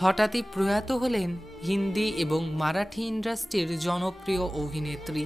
হঠাৎই প্রয়াত হলেন হিন্দি এবং মারাঠি ইন্ডাস্ট্রির জনপ্রিয় অভিনেত্রী।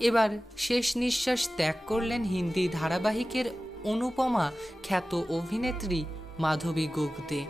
এবার শেষ নিঃশ্বাস ত্যাগ করলেন হিন্দি ধারাবাহিকের অনুপমা খ্যাত অভিনেত্রী মাধবী গোগদে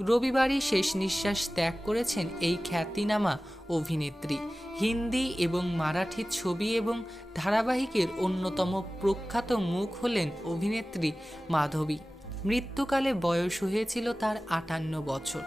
রবিবারই শেষ নিঃশ্বাস ত্যাগ করেছেন এই খ্যাতিনামা অভিনেত্রী। হিন্দি এবং মারাঠি ছবি এবং ধারাবাহিকের অন্যতম প্রখ্যাত মুখ হলেন অভিনেত্রী মাধবী। মৃত্যুকালে বয়স হয়েছিল তার আটান্ন বছর।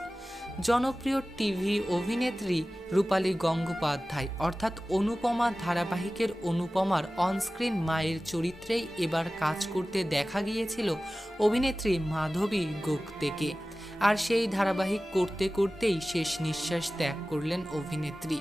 জনপ্রিয় টিভি অভিনেত্রী রূপালী গঙ্গোপাধ্যায়, অর্থাৎ অনুপমা ধারাবাহিকের অনুপমার অনস্ক্রিন মায়ের চরিত্রেই এবার কাজ করতে দেখা গিয়েছিল অভিনেত্রী মাধবী গোগতেকে। আর সেই ধারাবাহিক করতে করতেই শেষ নিঃশ্বাস ত্যাগ করলেন অভিনেত্রী।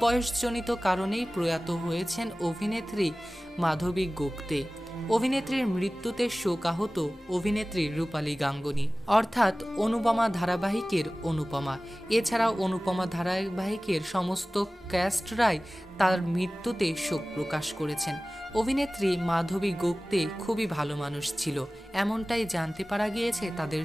বয়সজনিত কারণেই প্রয়াত হয়েছেন অভিনেত্রী মাধবী গোগতে। অভিনেত্রীর মৃত্যুতে শোকাহত অভিনেত্রী রূপালী গাঙ্গুনি অর্থাৎ অনুপমা ধারাবাহিকের অনুপমা। এছাড়াও অনুপমা ধারাবাহিকের সমস্ত ক্যাস্টরাই তার মৃত্যুতে শোক প্রকাশ করেছেন। অভিনেত্রী মাধবী গোপ্তে খুবই ভালো মানুষ ছিল। এমনটাই জানতে পারা গিয়েছে তাদের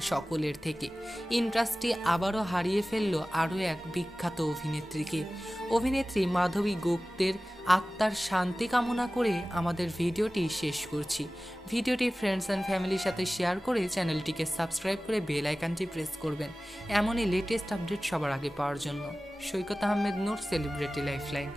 সকলের থেকে। ইন্ডাস্ট্রি আবারও হারিয়ে ফেলল আরও এক বিখ্যাত অভিনেত্রীকে। অভিনেত্রী মাধবী গুপ্তের আত্মার শান্তি কামনা করে আমাদের ভিডিওটি শেষ করছি। ভিডিওটি ফ্রেন্ডস অ্যান্ড ফ্যামিলির সাথে শেয়ার করে চ্যানেলটিকে সাবস্ক্রাইব করে বেল আইকনটি প্রেস করবেন। এমনই লেটেস্ট আপডেট সবার আগে পাওয়ার জন্য। Saikat Ahmed Noor celebrity lifeline